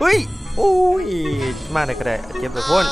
เฮ้ยโอ้ยมาได้ก็ได้เจ็บทุกคน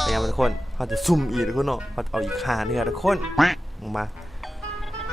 เป็นไงบ้างทุกคนเขาจะซุ่มอีกทุกคนเนาะเขาจะเอาอีกขาเนี่ยทุกคนมา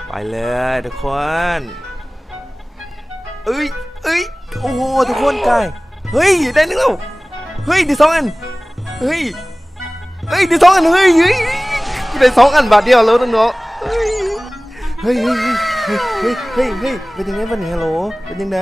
ไปเลยทุกคนเอ้ยเอ้ยโอ้โหทุกคนกายเฮ้ยได้นึงแล้วเฮ้ยได้สองอันเฮ้ยเฮ้ยได้สองอันเฮ้ยเฮ้ยกูได้สองอันบาทเดียวแล้วน้องๆเฮ้ยเฮ้ยเฮ้ยเฮ้ยเฮ้ยเฮ้ยเฮ้ยเป็นยังไงบ้างเนี่ยฮัลโหลเป็นยังไง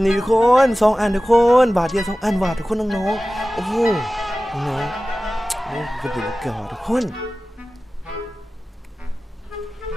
นี่ทุกคนสองอันทุกคนบาทเดียวสองอันบาททุกคนน้องๆโอ้โหน้องๆโอ้กระดูกเกี่ยวทุกคน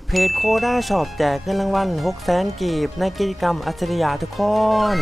เพจโคด้าช็อปแจกเงินรางวัล6 0 0 0 0กีบในกิจกรรมอัจฉริยะทุกคน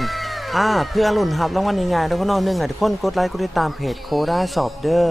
อ่าเพื่อลุ่นหับรางวัลง่ายๆทุกคนเอาหนึ่งอะทุกคนกดไลค์กดติดตามเพจโคด้าช็อปเด้อ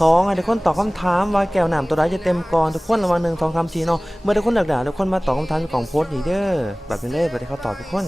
สองอะทุกคนตอบคำถามว่าแก้วหน้ำตัวใดจะเต็มก่อนทุกคนระหว่างหนึ่งสองคำสี่เนาะเมื่อทุกคนดักๆทุกคนมาตอบคำถามอยู่กล่องโพสต์นี่เด้อแบบนี้เลยแบบที่เขาตอบทุกคน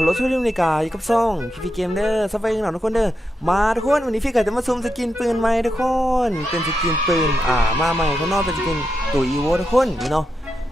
ฮัลโหลช่วยเรื่องนกายู่กับซ่องพี่พีเกมเด้อสบายดีหน่อยทุกคนเด้อมาทุกคนวันนี้พี่กะจะมาซูมสกินปืนใหม่ทุกคนเป็นสกินปืนอ่ามาใหม่ข้างนอกเป็นสกินตุยอีโวทุกคนนี่เนาะ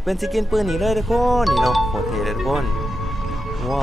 เป็นสกินปืนนี่เลยทุกคนนี่เนาะโคตรเท่เลยทุกคนว้า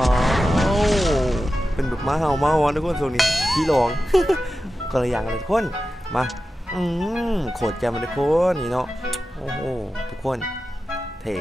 วเป็นแบบมาเห่ามาหอนทุกคนทรงนี้พี่ลองก็เลยอย่างเลยทุกคนมาอืมโคตรแจ่มเลยทุกคนนี่เนาะโอ้โหทุกคนเท่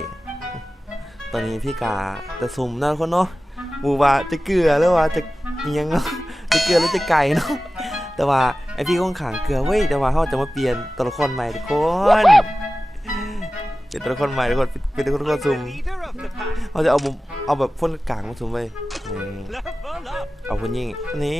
ตอนนี้พี่กาจะซูมนะทุกคนเนาะ หมูว่าจะเกลือหรือว่าจะเอียงเนาะจะเกลือหรือจะไก่เนาะแต่ว่าไอพี่ก้องขางเกลือเว้ยแต่ว่าเขาจะมาเปลี่ยนตัวละครใหม่ทุกคนเป็นตัวละครใหม่ทุกคนเป็นตัวละครซุ่มเขาจะเอามุมเอาแบบพ่นกลางมาซุ่มไว้เอาคนยิงนี่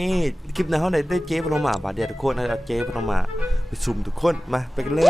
คลิปหนั้เขาได้ได้เจ๊พนมมาบาทเดียทุกคนเอเจ๊พนมมาไปซุ่มทุกคนมาไปกันเลย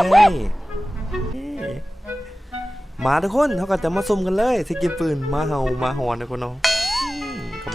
มาทุกคนเขาก็จะมาซุ่มกันเลยสกินปืนมาเห่ามาหอนทุกคนเนาะ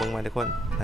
ขบังมาทุกคนไหน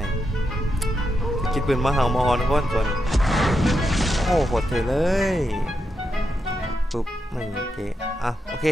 จะกินปืนมาหาวมาฮอนทุกคนส่วนโอ้โหดเทเลยปุ๊บไม่โอเคอะโอเค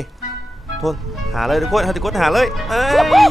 ทนหาเลยทุกคนหาทุกคนหาเลยเอ้ย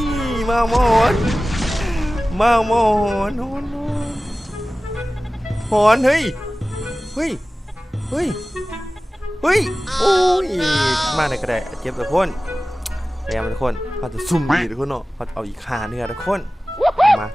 มาหมอนมาหมอนฮอนฮอนฮอนเฮ้ยเฮ้ยเฮ้ยเฮ้ยโอ้ยมาในกระไดเจ็บทุกคนพยายามทุกคนเขาจะซุ่มดีทุกคนเนาะเขาจะเอาอีกขาเนื้อทุกคน มา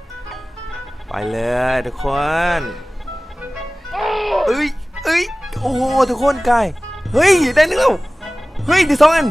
ไปเลยทุกคนเอ้ยเอ้ยโอ้โหทุกคนกายเฮ้ยได้นึงแล้วเฮ้ยได้สองอัน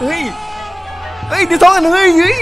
เฮ้ยเฮ้ยได้สองอันเฮ้ยเฮ้ย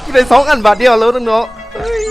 เฮ้ยได้สองอันบาทเดียวแล้วน้องๆเฮ้ย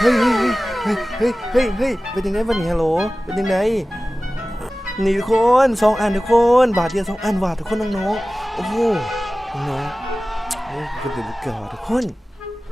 เฮ้ยเฮ้ยเฮ้ยเฮ้ยเฮ้ยเป็นยังไงบ้างเนี่ยฮัลโหลเป็นยังไงนี่ทุกคนสองอันทุกคนบาทเดียวสองอันบาททุกคนน้องๆโอ้โหน้องๆโอ้กระดูกเกิดทุกคน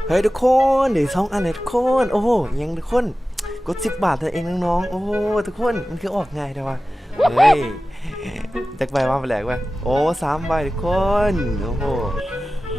เฮ้ยทุกคนเดี๋ยวสองอันเลยทุกคน โอ้โหยังทุกคนกดสิบบาทเธอเองน้องๆ โอ้โหทุกคนมันคือออกง่ายแต่ว่าเฮ้ยจักใบว่าไปแหลกป่ะโอ้สามใบทุกคน โอ้โห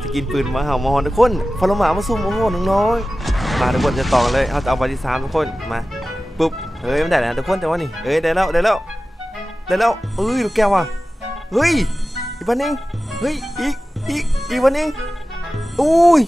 จะกินปืนมาเห่ามอนทุกคนฟอลหมามาซุ่มโอ้โหน้องๆมาทุกคนจะต่อเลยเอาจะเอาใบที่สามทุกคนมาปุ๊บเฮ้ยมันได้แล้วทุกคนแต่ว่านี่เฮ้ยได้แล้วได้แล้วได้แล้วเอ้ยลูกแก้วว่ะเฮ้ยอีกวันนึงเฮ้ยอีกอีกอีกวันนึงอุ้ย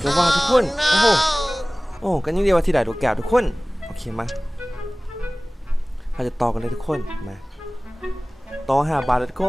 เดี๋ยวว่าทุกคน โอ้โหโอ้กันยังเดียวว่าที่ได้ดอกแก้วทุกคน โอเคมาเราจะต่อกันเลยทุกคน มา ต่อห้าบาททุกค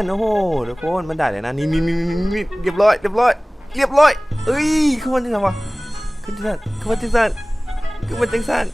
น โอ้โห ทุกคน มันได้เลยนะ นี่นี่นี่นี่เรียบร้อย เรียบร้อย เรียบร้อย เอ้ยขึ้นมาจังสันวะขึ้นจังสันขึ้นมาจังสันขึ้นมาจังสัน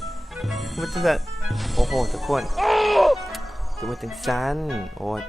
ขึ้นมาจังสันโอ้โห ทุกคนขึ้นมาจังสันโอ้ย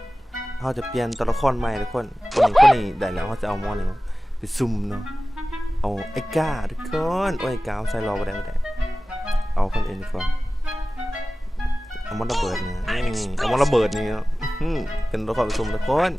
เขาจะเปลี่ยนตัวละครใหม่ทุกคน คนนี้คนนี้ได้แล้วเขาจะเอามอนี่มาไปซุ่มเนาะ เอาไอ้กาทุกคนโอ้ยกาเอาใส่รอไปได้ไม่ได้เอาคนอื่นดีกว่าเอามันระเบิดนี่เอามันระเบิดนี่เนาะอื้อหือเป็นรถความสุมทุกคน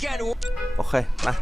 โอเคมา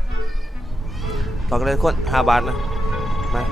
ต่อกันเลยทุกคนห้าบาทนะมา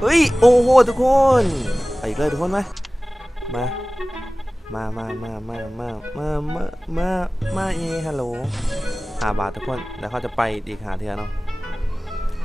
เฮ้ยโอ้โหทุกคนไปอีกเลยทุกคนไหมมามา มา มา มา มา มา มา มา มาเอฮัลโหลห้าบาททุกคน แล้วเขาจะไปอีกหาเทียเนาะ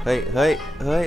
เฮ้ยเฮ้ยเฮ้ย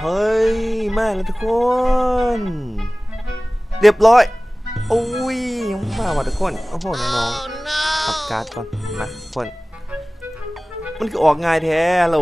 เฮ้ยแม่แล้วทุกคน เรียบร้อยโอ้ยยังไม่มาว่ะทุกคนโอ้โหน้องๆอับการ์ดก่อนมาทุกคน มันคือออกง่ายแท้โหล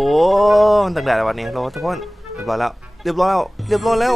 มันต่างๆวันนี้โหลทุกคนเรียบร้อยแล้ว เรียบร้อยแล้วเรียบร้อยแล้ว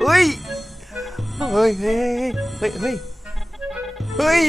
เฮ้ยเฮ้ยเฮ้ยเฮ้ยเฮ้ยเฮ้ย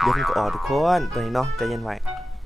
เดี๋ยวมันก็ออกทุกคนตัวนี้เนาะใจเย็นไว้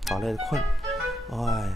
ต่อเลยทุกคนโอ้ย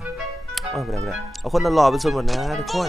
โอ้ยไปเลยไปเลยเอาคนหล่อๆเป็นส่วนหมดนะทุกคน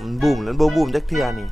มันบูมแล้วโบบูมจักเทือนี่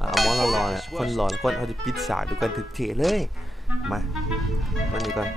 อะเอามอนรอๆเนี่ยคนรอแล้วคนเขาจะปิดสากดูกันถึกเถเลยมาวันนี้ก่อน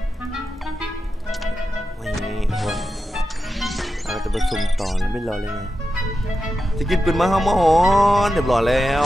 นี่คนเราจะประชุมต่อแล้วไม่รอเลยไงจะกินปืนมาห้ามมาหอนเรียบร้อยแล้ว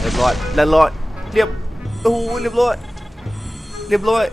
เรียบร้อยแล้วรอเรียบโอ้โหเรียบร้อย เรียบร้อย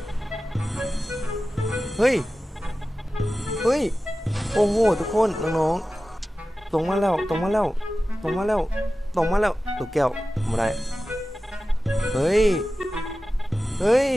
เฮ้ย เฮ้ย โอ้โห ทุกคนน้องๆตรงมาแล้วตรงมาแล้วตรงมาแล้วตรงมาแล้วตัวแก้วมาได้ เฮ้ย เฮ้ย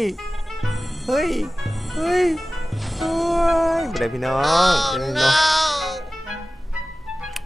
เฮ้ย เฮ้ยโอ้ยมาได้พี่น้องเดี๋ยวเนาะ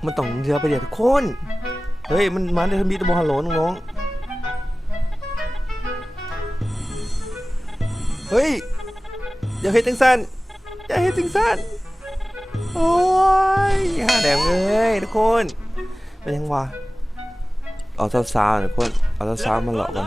มันต้องเรือไปเดี๋ยวทุกคน เฮ้ย มันมาได้ทำมีแตะบอฮัลโหลน้องๆ ฮ้ยอย่าให้ตึงสั้นอย่าให้ตึงสั้นโอ้ยหาแดงเลยทุกคนเป็นยังวะเอาสาวๆทุกคนเอาสาวๆมาหลอกกัน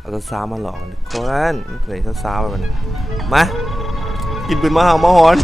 เอาสาวๆมาหลอกกันทุกคนเลยสาวๆไปกันมากินปืนมาหามาหอน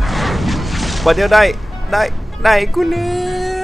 บัดเดียวได้ได้ได้กูเนื้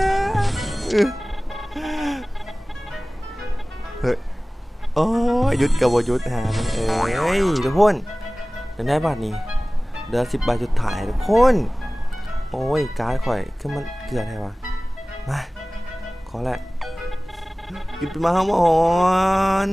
อเฮ้ย โอ้ยยุดกับวยุดหามันเอ้ยทุกคนจะได้บัตรนี้เดือสิบใบจุดถ่ายทุกคน โอ้ยการ์ดข่อยคือมันเกลือไงวะ มา ขอแหละหยิบมาห้ามอ่อน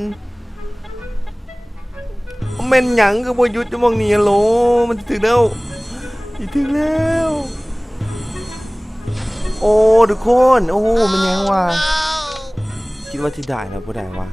เมนหยังก็บ่หยุดจะมองนี่โลมันถึงแล้วถึงแล้ว โอ้ทุกคน โอ้มันยังวะคิดว่าที่ได้แล้วบ่ได้วะ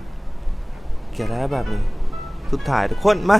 เกลียดแล้วแบบนี้ สุดท้ายทุกคนมา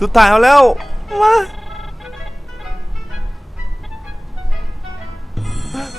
สุดท้ายเอาแล้ว มา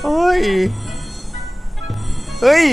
เฮ้ย เฮ้ย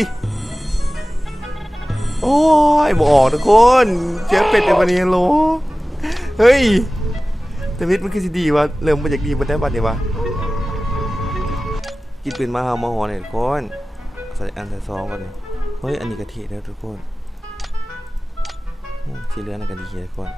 โอ้ยบอกทุกคนเจ๊เป็ดในวันนี้โลเฮ้ยแต่มิดมันคือสิดีวะเริ่มมาจากดีมาได้บัดเนี่ยวะกินปืนมาหามาหอเนี่ยทุกคนใส่อันใส่ซองก่อนเนี่ยเฮ้ยอันนี้กะทิแล้วทุกคน อืมสีเหลืองน่ะกะทิทุกคน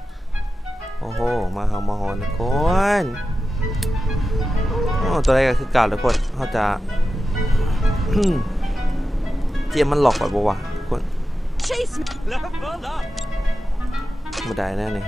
โอ้โห มาหามาหอนทุกคนโอ้ตัวแรกก็คือการทุกคนเขาจะเจียมมันหลอกก่อนบ่วะทุกคน Chase me. Level up. ไม่ได้แน่เลย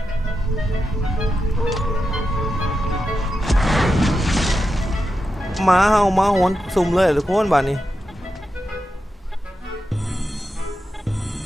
มาเฮามาหอนสุ่มเลยทุกคนบ้านนี้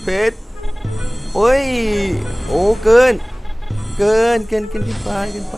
เพชร โอ้ย โอ้เกิน เกินเกินเกินขึ้นไปขึ้นไป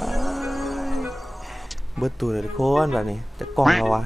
เบิดตัวเลยทุกคนแบบนี้จะกล่องเราวะ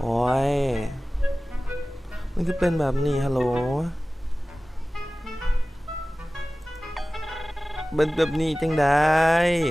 โอ้ยมันก็เป็นแบบนี้ฮัลโหลเป็นแบบนี้จังได้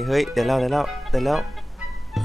เฮ้ยเดี๋ยวแล้วเดี๋ยวแล้วเดี๋ยวแล้ว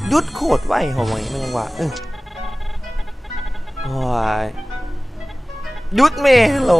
หยุดโคตรไวหอมไหมมันยังวะเออโอ้ยหยุดเมย์ฮัลโหล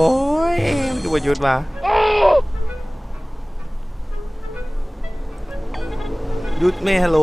มันก็บ่หยุดมา ยุดเมฮัลโหล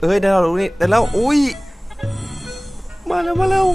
เอ้ยได้แล้วลูกนี่ได้แล้วอุ้ยมาแล้วมาแล้ว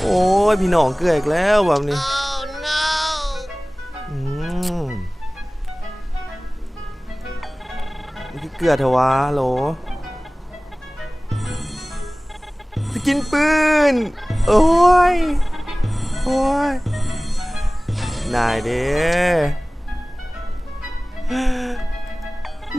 โอ้ยพี่น้องเกลืออีกแล้วแบบนี้อืมมันคือเกลือเถอะวะโหลสกินปืนโอ้ยโอ้ย นายเด้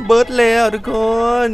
เบิร์ดแล้วทุกคน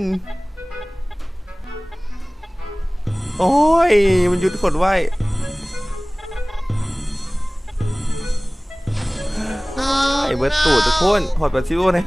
โอ้ย มันหยุดกดไว้ไอ้เบิร์ดตูดทุกคนหอดปัสซิโอเลย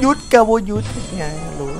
หยุดกับโบหยุดไงรู้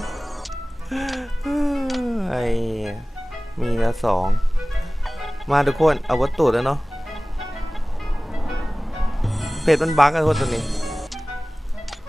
ไอ้มีล้วสอง มาทุกคน เอาวัตถุแล้วเนาะเพจมันบั๊กอะทุกคนตัวนี้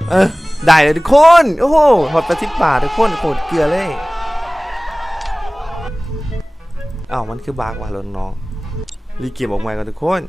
เออ ได้เลยทุกคน โอ้โหหอดประสิดป่าทุกคนโคตรเกลือเลยอ้าวมันคือบั๊กว่ะน้องรีเกมออกมากันทุกคน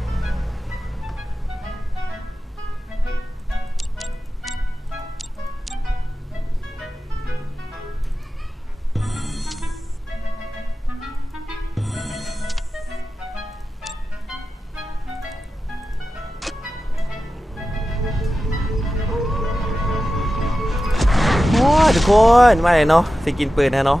ทุกคนมาเลยเนาะสกินปืนนะเนาะ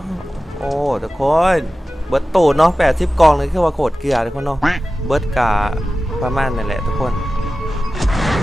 โอ้ทุกคนเบิร์ตตูดเนาะ80กล่องเลยคือว่าโคตรเกลือทุกคนเนาะเบิร์ตกาประมาณนั่นแหละทุกคน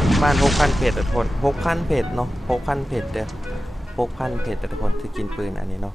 ประมาณ6,000เพจทุกคน6,000เพจเนาะ6,000เพจเด้อ6,000เพจทุกคนสกินปืนอันนี้เนาะ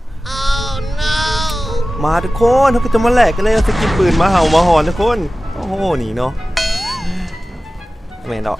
มาทุกคนเขาก็จะมาแหลกกันเลยสกินปืนมาเห่ามาหอนทุกคนโอ้โหนีเนาะไม่เนาะ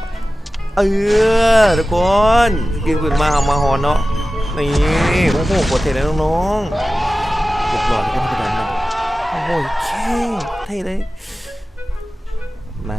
เออทุกคนสกินปืนมาเห่ามาหอนเนาะ นี่โอ้โหกดเทเลยน้องๆเรียบร้อยทุกคนกระดานนะโอ้โหแค่เท่เลยมา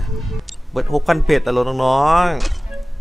เบิดหกพันเพจแต่ลน้อง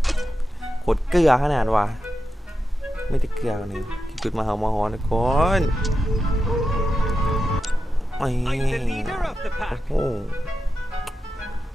ๆกดเกลือขนาดวะไม่ได้เกลือกันนี่สกินปืนมาหามาหอนทุกคนไอ้โอ้โห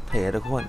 เถทุกคน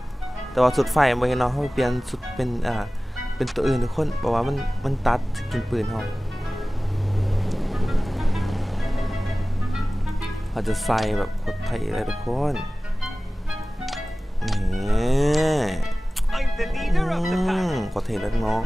แต่ว่าสุดไฟมันเนาะเขาเปลี่ยนสุดเป็นอ่า เป็นตัวอื่นทุกคนบอกว่ามันมันตัดสกินปืนเขาเขาจะใส่แบบโคตรไทยเลยทุกคนนี่อืมขอเทแล้วน้อง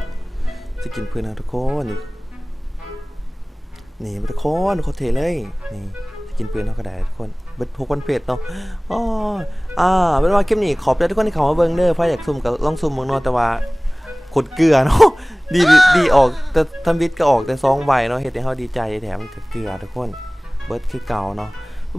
สกินปืนนะทุกคนนี่นี่ทุกคนขอเทเลยนี่สกินปืนเขาก็ได้ทุกคนเบิดทุกคนเพจเนาะอ๋ออ่าเป็นว่าคลิปนี้ขอบใจทุกคนที่เข้ามาเบิ่งเด้อถ้าอยากซุ่มก็ลองซุ่มเบิ่งนาะแต่ว่า ดเกลือเนาะดีดีออกแต่ทำบิดก็ออกแต่ซองใบเนาะเฮ็ดให้เขาดีใจแถมเกลือทุกคนเบิร์ดคือเก่าเนาะ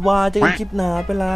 ว่าจะกันคลิปหนาไปละ